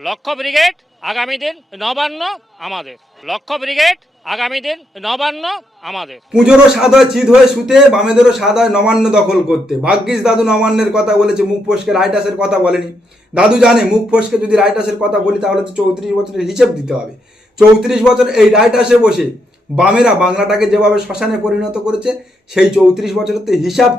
লক্ষ্য ব্রিগেড আগামী দিন নবান্ন আমাদের। লক্ষ্য ব্রিগেড আগামী দিন নবান্ন আমাদের। পুজোরও স্বাদ চিত হয়ে শুতে, বামেদেরও হয় নবান্ন দখল করতে। ভাগ্যিস দাদু নবান্নের কথা বলেছে, মুখ ফসকে রাইটাসের কথা বলেনি। দাদু জানে, মুখ ফসকে যদি রাইটাসের কথা বলি, তাহলে তো চৌত্রিশ বছরের হিসেব দিতে হবে। চৌত্রিশ বছর এই রাইটাসে বসে বামেরা বাংলাটাকে যেভাবে শ্মশানে পরিণত করেছে, সেই চৌত্রিশ বছরের তো হিসাব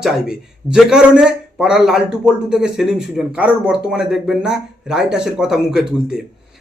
চাইবে। যে কারণে পাড়ার লালটু পল্টু থেকে সেলিম সুজন। কারোর বর্তমানে দেখবেন না রাইটাসের কথা মুখে তুলতে।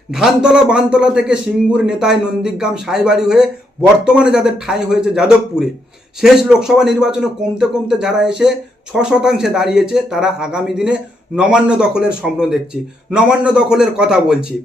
ধানতলা বানতলা থেকে সিঙ্গুর নেতায় নন্দীগ্রাম সাইবাড়ি হয়ে বর্তমানে যাদের ঠাঁই হয়েছে যাদবপুরে। শেষ লোকসভা নির্বাচনে কমতে কমতে যারা এসে ছ শতাংশে দাঁড়িয়েছে, তারা আগামী দিনে নবান্ন দখলের স্বপ্ন দেখছে। নবান্ন দখলের কথা বলছি।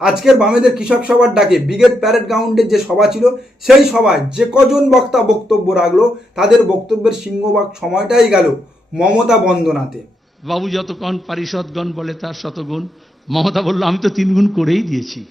আজকের বামেদের কৃষক সভার ডাকে ব্রিগেড প্যারেড গ্রাউন্ডে যে সভা ছিল, সেই সভায় যে কজন বক্তা বক্তব্য রাখল, তাদের বক্তব্যের সিংহভাগ সময়টাই গেল। মমতা বন্দনাতে। বাবু যতক্ষণ পারিষদগণ বলে তার শতগুণ, মমতা বলল, আমি তো তিন গুণ করেই দিয়েছি।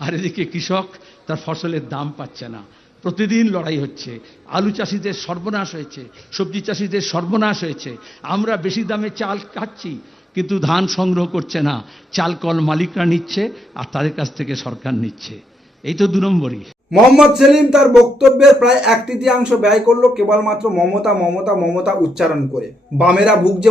আর এদিকে কৃষক তার ফসলের দাম পাচ্ছে না। প্রতিদিন লড়াই হচ্ছে। আলু চাষিদের সর্বনাশ হয়েছে। সবজি চাষিদের সর্বনাশ হয়েছে। আমরা বেশি দামে চাল খাচ্ছি কিন্তু ধান সংগ্রহ করছে না। চাল কল মালিকরা নিচ্ছে, আর তাদের কাছ থেকে সরকার নিচ্ছে। এই তো দু নম্বরই। মোহাম্মদ সেলিম তার বক্তব্যের প্রায় এক তৃতীয়াংশ ব্যয় করল কেবলমাত্র মমতা মমতা মমতা উচ্চারণ করে। বামেরা ভুগছে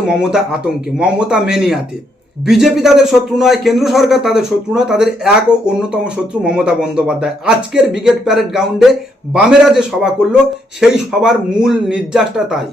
মমতা আতঙ্কে, মমতা মেনিয়াতে। বিজেপি তাদের শত্রু নয়, কেন্দ্র সরকার তাদের শত্রু নয়, তাদের এক ও অন্যতম শত্রু মমতা বন্দ্যোপাধ্যায়। আজকের ব্রিগেড প্যারেড গ্রাউন্ডে বামেরা যে সভা করল, সেই সভার মূল নির্যাসটা তাই।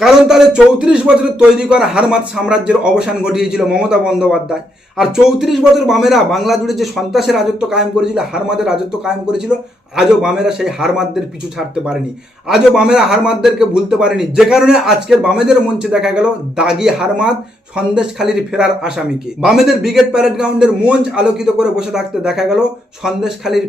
কারণ তাদের চৌত্রিশ বছরের তৈরি করা হারমাত সাম্রাজ্যের অবসান ঘটিয়েছিল মমতা বন্দ্যোপাধ্যায়। আর চৌত্রিশ বছর বামেরা বাংলা জুড়ে যে সন্ত্রাসের রাজত্ব কায়েম করেছিল হারমাদের রাজত্ব কায়েম করেছিল, আজও বামেরা সেই হারমাদদের পিছু ছাড়তে পারেনি। আজও বামেরা হারমাদদেরকে ভুলতে পারেনি। যে কারণে আজকের বামেদের মঞ্চে দেখা গেল দাগি হারমাদ সন্দেশখালির ফেরার আসামিকে। বামেদের ব্রিগেড প্যারেড গ্রাউন্ডের মঞ্চ আলোকিত করে বসে থাকতে দেখা গেল সন্দেশখালির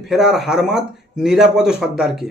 ফেরার হারমাদ নিরাপদ সর্দারকে।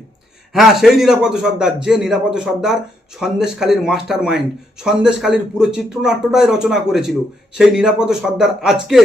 হ্যাঁ সেই নিরাপদ সর্দার, যে নিরাপদ সর্দার সন্দেশখালীর মাস্টার মাইন্ড সন্দেশখালীর পুরো চিত্রনাট্যটাই রচনা করেছিল। সেই নিরাপদ সর্দার আজকে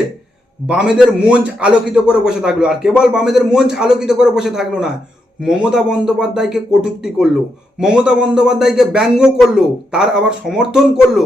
বামেদের মঞ্চ আলোকিত করে বসে থাকল। আর কেবল বামেদের মঞ্চ আলোকিত করে বসে থাকল না, মমতা বন্দ্যোপাধ্যায়কে কটুক্তি করল, মমতা বন্দ্যোপাধ্যায়কে ব্যঙ্গ করল, তার আবার সমর্থন করল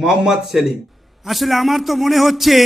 মোহাম্মদ সেলিম। আসলে আমার তো মনে হচ্ছে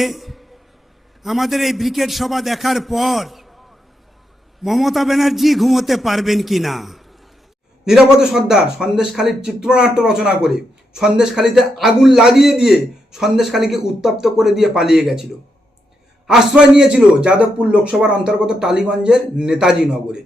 আমাদের এই ব্রিগেড সভা দেখার পর মমতা ব্যানার্জি ঘুমোতে পারবেন কি না। নিরাপদ সর্দার, সন্দেশখালীর চিত্রনাট্য রচনা করে, সন্দেশখালীতে আগুন লাগিয়ে দিয়ে সন্দেশখালীকে উত্তপ্ত করে দিয়ে পালিয়ে গেছিল। আশ্রয় নিয়েছিল যাদবপুর লোকসভার অন্তর্গত টালিগঞ্জের নেতাজি নগরে।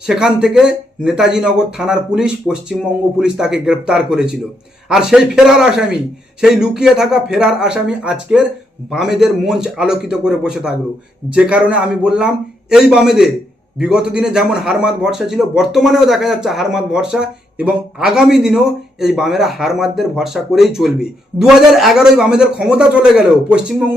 সেখান থেকে নেতাজি নগর থানার পুলিশ, পশ্চিমবঙ্গ পুলিশ তাকে গ্রেপ্তার করেছিল। আর সেই ফেরার আসামি, সেই লুকিয়ে থাকা ফেরার আসামি আজকের বামেদের মঞ্চ আলোকিত করে বসে থাকল। যে কারণে আমি বললাম, এই বামেদের বিগত দিনে যেমন হারমাত ভরসা ছিল, বর্তমানেও দেখা যাচ্ছে হারমাত ভরসা এবং আগামী দিনেও এই বামেরা হারমাতদের ভরসা করেই চলবে। দু হাজার এগারোয় বামেদের ক্ষমতা চলে গেলেও পশ্চিমবঙ্গ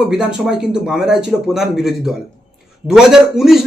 বিধানসভায় কিন্তু বামেরাই ছিল প্রধান বিরোধী দল। দু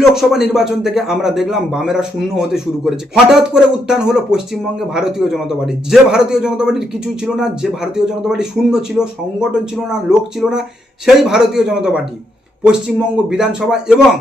লোকসভা নির্বাচন থেকে আমরা দেখলাম বামেরা শূন্য হতে শুরু করেছে। হঠাৎ করে উত্থান হলো পশ্চিমবঙ্গে ভারতীয় জনতা পার্টি। যে ভারতীয় জনতা পার্টির কিছুই ছিল না, যে ভারতীয় জনতা পার্টি শূন্য ছিল, সংগঠন ছিল না, লোক ছিল না, সেই ভারতীয় জনতা পার্টি পশ্চিমবঙ্গ বিধানসভা এবং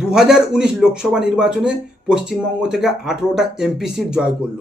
দু হাজার উনিশ লোকসভা নির্বাচনে পশ্চিমবঙ্গ থেকে আঠেরোটা এমপি সিট জয় করল।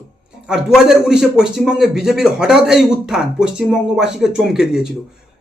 আর দু হাজার উনিশে পশ্চিমবঙ্গে বিজেপির হঠাৎ এই উত্থান পশ্চিমবঙ্গবাসীকে চমকে দিয়েছিল।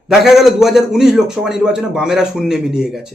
দেখা গেল দু হাজার উনিশ লোকসভা নির্বাচনে বামেরা শূন্যে মিলিয়ে গেছে।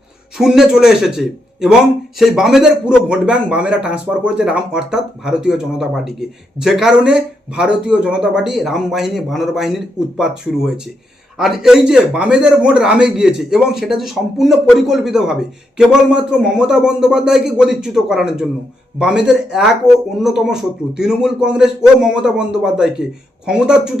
শূন্যে চলে এসেছে এবং সেই বামেদের পুরো ভোট ব্যাংক বামেরা ট্রান্সফার করেছে রাম অর্থাৎ ভারতীয় জনতা পার্টিকে। যে কারণে ভারতীয় জনতা পার্টি রাম বাহিনী বানর বাহিনীর উৎপাত শুরু হয়েছে। আর এই যে বামেদের ভোট রামে গিয়েছে এবং সেটা যে সম্পূর্ণ পরিকল্পিতভাবে, কেবলমাত্র মমতা বন্দ্যোপাধ্যায়কে গদিচ্যুত করানোর জন্য, বামেদের এক ও অন্যতম শত্রু তৃণমূল কংগ্রেস ও মমতা বন্দ্যোপাধ্যায়কে ক্ষমতাচ্যুত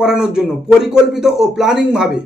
করানোর জন্য পরিকল্পিত ও প্ল্যানিংভাবে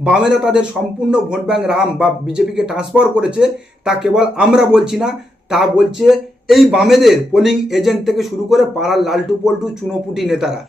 বামেরা তাদের সম্পূর্ণ ভোট ব্যাংক রাম বা বিজেপিকে ট্রান্সফার করেছে, তা কেবল আমরা বলছি না, তা বলছে এই বামেদের পোলিং এজেন্ট থেকে শুরু করে পাড়ার লালটু পল্টু চুনোপুটি নেতারা।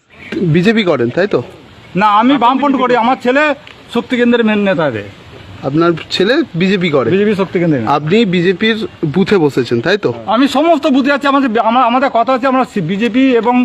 বিজেপি করেন, তাই তো? না আমি বামফ্রন্ট করি আমার ছেলে শক্তি কেন্দ্রের মেন নেতা রে। আপনার ছেলে বিজেপি করে। বিজেপি শক্তি কেন্দ্রে আপনি বিজেপির বুথে বসেছেন তাই তো? আমি সমস্ত বুথে আছি আমাদের আমাদের কথা আছে আমরা বিজেপি এবং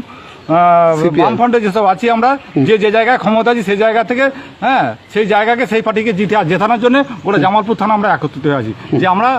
বামফ্রন্টে যেসব আছি আমরা যে যে জায়গায় ক্ষমতা আছি সেই জায়গা থেকে হ্যাঁ সেই জায়গাকে সেই পার্টিকে জিতে জেতানোর জন্য গোটা জামালপুর থানা আমরা একত্রিত হয়ে আছি। যে আমরা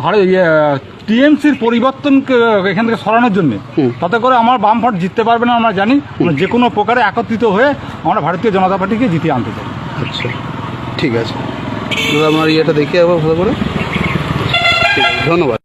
ভারত ইয়ে টিএমসির পরিবর্তনকে এখান থেকে সরানোর জন্য। তাতে করে আমার বামফ্রন্ট জিততে পারবে না আমরা জানি। যে কোনো প্রকারে একত্রিত হয়ে আমরা ভারতীয় জনতা পার্টিকে জিতিয়ে আনতে চাই। আচ্ছা ঠিক আছে। আমার ইয়েটা দেখে আবার ভালো করে। ধন্যবাদ।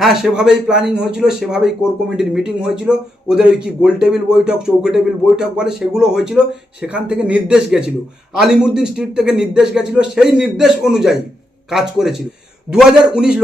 হ্যাঁ সেভাবেই প্ল্যানিং হয়েছিল সেভাবেই কোর কমিটির মিটিং হয়েছিল। ওদের ওই কি গোল টেবিল বৈঠক চৌকো টেবিল বৈঠক বলে সেগুলো হয়েছিল সেখান থেকে নির্দেশ গেছিল। আলিমুদ্দিন স্ট্রিট থেকে নির্দেশ গেছিল সেই নির্দেশ অনুযায়ী কাজ করেছিল। দু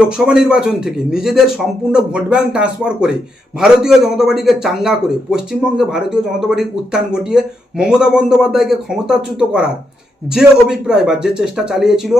লোকসভা নির্বাচন থেকে নিজেদের সম্পূর্ণ ভোট ব্যাংক ট্রান্সফার করে ভারতীয় জনতা পার্টিকে চাঙ্গা করে পশ্চিমবঙ্গে ভারতীয় জনতা পার্টির উত্থান ঘটিয়ে মমতা বন্দ্যোপাধ্যায়কে ক্ষমতাচ্যুত করার যে অভিপ্রায় বা যে চেষ্টা চালিয়েছিল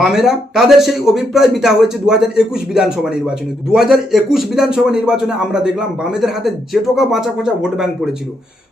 বামেরা, তাদের সেই অভিপ্রায় বিতা হয়েছে দু হাজার একুশ বিধানসভা নির্বাচনে। দু হাজার একুশ বিধানসভা নির্বাচনে আমরা দেখলাম বামেদের হাতে যে টোকা বাঁচা খোঁচা ভোট ব্যাংক পড়েছিল,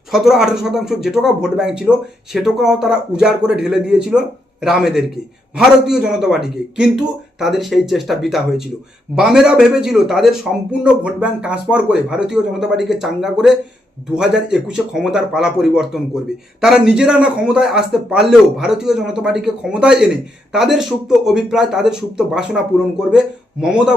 সতেরো আঠেরো শতাংশ যে টোকা ভোট ব্যাংক ছিল, সে টোকাও তারা উজাড় করে ঢেলে দিয়েছিল। রামেদেরকে, ভারতীয় জনতা পার্টিকে। কিন্তু তাদের সেই চেষ্টা বিতা হয়েছিল। বামেরা ভেবেছিল তাদের সম্পূর্ণ ভোট ব্যাংক ট্রান্সফার করে ভারতীয় জনতা পার্টিকে চাঙ্গা করে দু হাজার একুশে ক্ষমতার পালা পরিবর্তন করবে। তারা নিজেরা না ক্ষমতায় আসতে পারলেও ভারতীয় জনতা পার্টিকে ক্ষমতায় এনে তাদের সুপ্ত অভিপ্রায়, তাদের সুপ্ত বাসনা পূরণ করবে, মমতা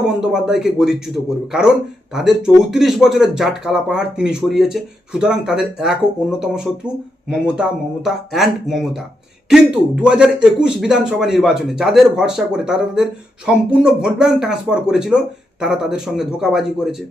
বন্দ্যোপাধ্যায়কে গদিচ্যুত করবে। কারণ তাদের চৌত্রিশ বছরের জাট কালা পাহাড় তিনি সরিয়েছে, সুতরাং তাদের এক ও অন্যতম শত্রু মমতা মমতা অ্যান্ড মমতা। কিন্তু দু হাজার একুশ বিধানসভা নির্বাচনে যাদের ভরসা করে তারা তাদের সম্পূর্ণ ভোট ব্যাংক ট্রান্সফার করেছিল, তারা তাদের সঙ্গে ধোকাবাজি করেছে।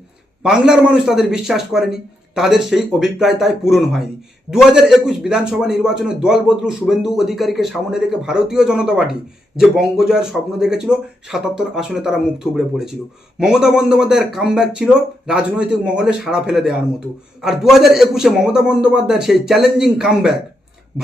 বাংলার মানুষ তাদের বিশ্বাস করেনি, তাদের সেই অভিপ্রায় তাই পূরণ হয়নি। দু হাজার একুশ বিধানসভা নির্বাচনে দল বদলু শুভেন্দু অধিকারীকে সামনে রেখে ভারতীয় জনতা পার্টি যে বঙ্গজয়ের স্বপ্ন দেখেছিল, সাতাত্তর আসনে তারা মুখ থুবড়ে পড়েছিল। মমতা বন্দ্যোপাধ্যায়ের কামব্যাক ছিল রাজনৈতিক মহলে সাড়া ফেলে দেওয়ার মতো। আর দু হাজার একুশে মমতা বন্দ্যোপাধ্যায়ের সেই চ্যালেঞ্জিং কামব্যাক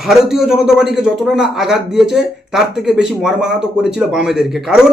ভারতীয় জনতা পার্টিকে যতটা না আঘাত দিয়েছে, তার থেকে বেশি মর্মাহত করেছিল বামেদেরকে। কারণ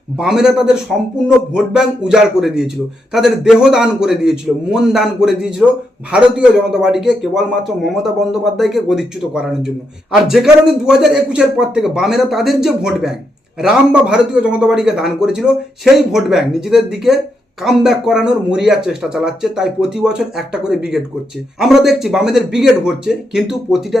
বামেরা তাদের সম্পূর্ণ ভোট ব্যাংক উজাড় করে দিয়েছিল, তাদের দেহ দান করে দিয়েছিল, মন দান করে দিয়েছিল ভারতীয় জনতা পার্টিকে কেবলমাত্র মমতা বন্দ্যোপাধ্যায়কে গদিচ্যুত করানোর জন্য। আর যে কারণে দু হাজার একুশের পর থেকে বামেরা তাদের যে ভোট ব্যাংক, রাম বা ভারতীয় জনতা পার্টিকে দান করেছিল, সেই ভোট ব্যাংক, নিজেদের দিকে কাম ব্যাক করানোর মরিয়ার চেষ্টা চালাচ্ছে, তাই প্রতি বছর একটা করে ব্রিগেড করছে। আমরা দেখছি বামেদের ব্রিগেড ভরছে কিন্তু প্রতিটা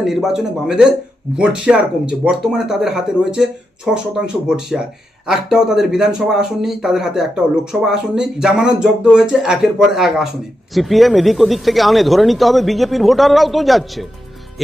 নির্বাচনে বামেদের ভোট শেয়ার কমছে। বর্তমানে তাদের হাতে রয়েছে ছ শতাংশ ভোট শেয়ার একটাও তাদের বিধানসভা আসন নেই, তাদের হাতে একটাও লোকসভা আসন নেই। জামানত জব্দ হয়েছে একের পর এক আসনে। সিপিএম এদিক ওদিক থেকে আনে, ধরে নিতে হবে বিজেপির ভোটাররাও তো যাচ্ছে।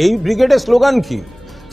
এই ব্রিগেডের স্লোগান কি?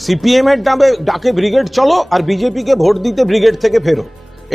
সিপিএম এর ডাবে ডাকে ব্রিগেড চলো, আর বিজেপিকে ভোট দিতে ব্রিগেড থেকে ফেরো।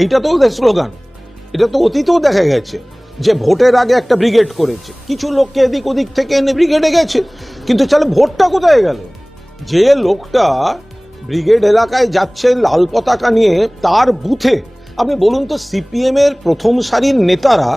এইটা তো ওদের স্লোগান এটা তো অতীতেও দেখা গেছে যে ভোটের আগে একটা ব্রিগেড করেছে। কিছু লোককে এদিক ওদিক থেকে এনে ব্রিগেডে গেছে। কিন্তু চলে ভোটটা কোথায় গেল? যে লোকটা ব্রিগেড এলাকায় যাচ্ছে লাল পতাকা নিয়ে তার বুথে, আপনি বলুন তো সিপিএম এর প্রথম সারির নেতারা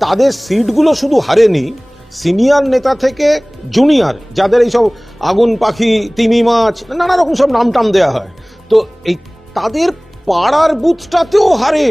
তাদের সিটগুলো শুধু হারেনি, সিনিয়র নেতা থেকে জুনিয়র, যাদের এইসব আগুন পাখি, তিমি মাছ, নানা রকম সব নাম টাম দেওয়া হয়। তো এই তাদের পাড়ার বুথটাতেও হারে।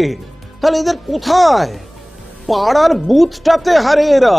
তাহলে এদের কোথায়? পাড়ার বুথটাতে হারে এরা।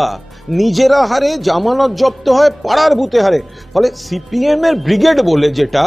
নিজেরা হারে জামানত জব্দ হয় পাড়ার বুথে হারে। ফলে সিপিএম এর ব্রিগেড বলে যেটা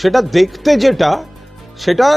সেটা দেখতে যেটা সেটা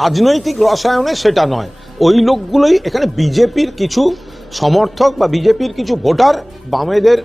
রাজনৈতিক রসায়নে সেটা নয়। ওই লোকগুলোই এখানে বিজেপির কিছু সমর্থক বা বিজেপির কিছু ভোটার বামেদের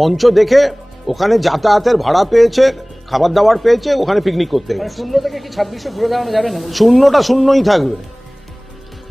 মঞ্চ দেখে ওখানে যাতায়াতের ভাড়া পেয়েছে খাবার দাবার পেয়েছে ওখানে পিকনিক করতে শূন্য থেকে কি ছাব্বিশে ঘুরে দাঁড়ানো যাবে না? শূন্যটা শূন্যই থাকবে।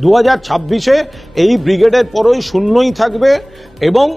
দু হাজার ছাব্বিশে এই ব্রিগেডের পরই শূন্যই থাকবে এবং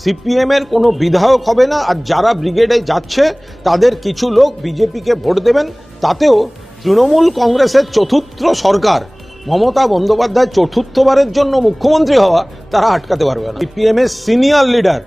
সিপিএম এর কোনো বিধায়ক হবে না। আর যারা ব্রিগেডে যাচ্ছে, তাদের কিছু লোক বিজেপিকে ভোট দেবেন। তাতেও তৃণমূল কংগ্রেসের চতুর্থ সরকার, মমতা বন্দ্যোপাধ্যায় চতুর্থবারের জন্য মুখ্যমন্ত্রী হওয়া তারা আটকাতে পারবে না। সিপিএম এর সিনিয়র লিডার,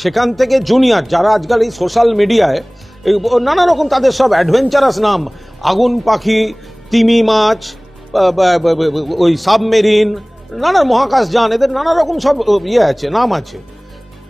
সেখান থেকে জুনিয়র, যারা আজকাল এই সোশ্যাল মিডিয়ায় নানা রকম তাদের সব অ্যাডভেঞ্চারাস নাম, আগুন পাখি, তিমি মাছ ওই সাবমেরিন নানা মহাকাশ যান, এদের নানা রকম সব ইয়ে আছে, নাম আছে।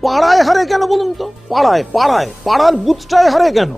পাড়ায় হারে কেন বলুন তো? পাড়ায় পাড়ায়, পাড়ার বুথটায় হারে কেন?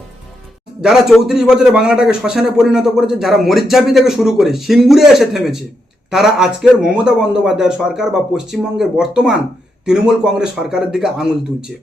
যারা চৌত্রিশ বছরে বাংলাটাকে শ্মশানে পরিণত করেছে, যারা মরিচঝাপি থেকে শুরু করে সিঙ্গুরে এসে থেমেছে, তারা আজকের মমতা বন্দ্যোপাধ্যায়ের সরকার বা পশ্চিমবঙ্গের বর্তমান তৃণমূল কংগ্রেস সরকারের দিকে আঙুল তুলছে।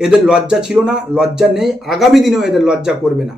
এদের লজ্জা ছিল না, লজ্জা নেই, আগামী দিনেও এদের লজ্জা করবে না।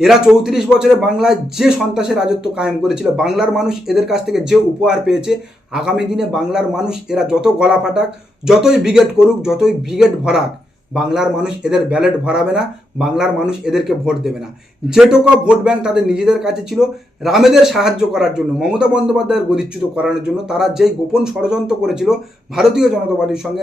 এরা চৌত্রিশ বছরে বাংলায় যে সন্ত্রাসের রাজত্ব কায়েম করেছিল, বাংলার মানুষ এদের কাছ থেকে যে উপহার পেয়েছে, আগামী দিনে বাংলার মানুষ এরা যত গলা ফাটাক, যতই ব্রিগেড করুক, যতই ব্রিগেড ভরাক, বাংলার মানুষ এদের ব্যালেট ভরাবে না, বাংলার মানুষ এদেরকে ভোট দেবে না। যেটুকু ভোট ব্যাংক তাদের নিজেদের কাছে ছিল, রামেদের সাহায্য করার জন্য, মমতা বন্দ্যোপাধ্যায়ের গদিচ্যুত করানোর জন্য তারা যেই গোপন ষড়যন্ত্র করেছিল, ভারতীয় জনতা পার্টির সঙ্গে,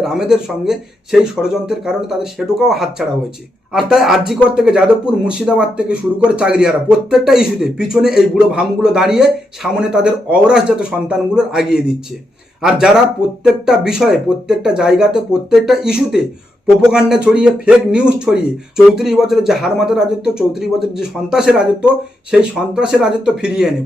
রামেদের সঙ্গে, সেই ষড়যন্ত্রের কারণে তাদের সেটুকাও হাতছাড়া হয়েছে। আর তাই আরজিকর থেকে যাদবপুর, মুর্শিদাবাদ থেকে শুরু করে চাকরিহারা প্রত্যেকটা ইস্যুতে পিছনে এই বুড়ো ভামগুলো দাঁড়িয়ে সামনে তাদের অরাসজাত সন্তানগুলোর আগিয়ে দিচ্ছে। আর যারা প্রত্যেকটা বিষয়ে, প্রত্যেকটা জায়গাতে, প্রত্যেকটা ইস্যুতে প্রোপোকাণ্ডা ছড়িয়ে ফেক নিউজ ছড়িয়ে, চৌত্রিশ বছরের যে হারমাতের রাজত্ব, চৌত্রিশ বছরের যে সন্ত্রাসের রাজত্ব, সেই সন্ত্রাসের রাজত্ব ফিরিয়ে এনে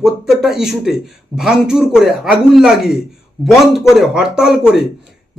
প্রত্যেকটা ইস্যুতে ভাঙচুর করে, আগুন লাগিয়ে, বন্ধ করে, হরতাল করে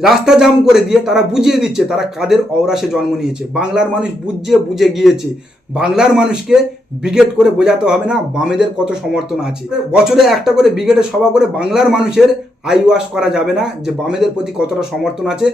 রাস্তা জাম করে দিয়ে তারা বুঝিয়ে দিচ্ছে, তারা কাদের অওরাসে জন্ম নিয়েছে। বাংলার মানুষ বুঝছে, বুঝে গিয়েছে। বাংলার মানুষকে ব্রিগেড করে বোঝাতে হবে না, বামেদের কত সমর্থন আছে। বছরে একটা করে ব্রিগেডের সভা করে বাংলার মানুষের আই ওয়াশ করা যাবে না, যে বামেদের প্রতি কতটা সমর্থন আছে।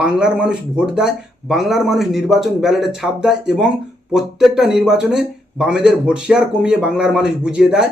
বাংলার মানুষ ভোট দেয়, বাংলার মানুষ নির্বাচন ব্যালটে ছাপ দেয় এবং প্রত্যেকটা নির্বাচনে বামেদের ভোট শেয়ার কমিয়ে বাংলার মানুষ বুঝিয়ে দেয়।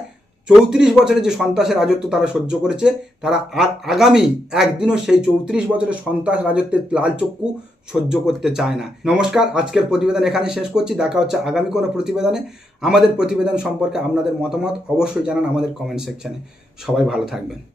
চৌত্রিশ বছরের যে সন্ত্রাসের রাজত্ব তারা সহ্য করেছে, তারা আর আগামী একদিনও সেই চৌত্রিশ বছরের সন্ত্রাস রাজত্বের লাল চক্ষু সহ্য করতে চায় না। নমস্কার, আজকের প্রতিবেদন এখানে শেষ করছি। দেখা হচ্ছে আগামী কোনো প্রতিবেদনে। আমাদের প্রতিবেদন সম্পর্কে আপনাদের মতামত অবশ্যই জানান আমাদের কমেন্ট সেকশানে সবাই ভালো থাকবেন।